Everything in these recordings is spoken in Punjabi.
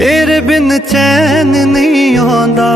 ਤੇਰੇ ਬਿਨ ਚੈਨ ਨਹੀਂ ਆਉਂਦਾ,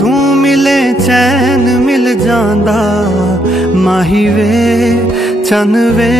ਤੂੰ ਮਿਲੇ ਚੈਨ ਮਿਲ ਜਾਂਦਾ। ਮਾਹੀ ਵੇ, ਚੰਨ ਵੇ,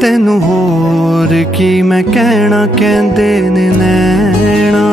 ਤੈਨੂੰ ਹੋਰ ਕੀ ਮੈਂ ਕਹਿਣਾ ਕਹਿੰਦੇ ਨੇ ਨੈਣਾ?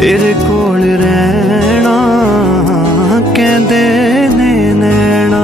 ਤੇਰੇ ਕੋਲ ਰਹਿਣਾ ਕਹਿੰਦੇ ਨੇ ਨੈਣਾ?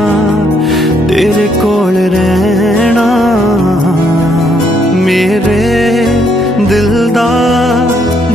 ਤੇਰੇ ਕੋਲ ਰਹਿਣਾ ਮੇਰੇ ਦਿਲ ਦਾ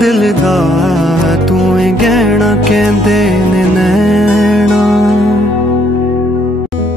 ਦਿਲ ਦਾ, ਤੂੰ ਹੀ ਗਹਿਣਾ ਕਹਿੰਦੇ ਨੇ ਨੈਣਾ।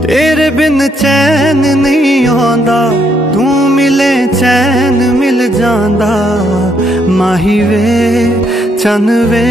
ਤੇਰੇ ਬਿਨ ਚੈਨ ਨਹੀਂ ਆਉਂਦਾ, ਤੂੰ ਮਿਲੇ ਚੈਨ ਮਿਲ ਜਾਂਦਾ। ਮਾਹੀ ਵੇ, ਚੰਨ ਵੇ,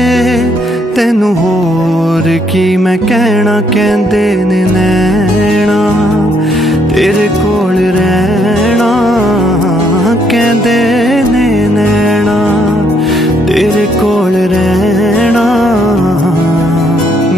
ਤੈਨੂੰ ਹੋਰ ਕੀ ਮੈਂ ਕਹਿਣਾ ਕਹਿੰਦੇ ਨੇ ਨੈਣਾ। ਤੇਰੇ ਕੋਲ ਰਹਿ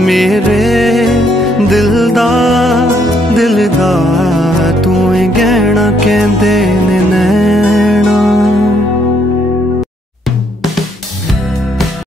ਮੇਰੇ ਦਿਲ ਦਾ ਦਿਲ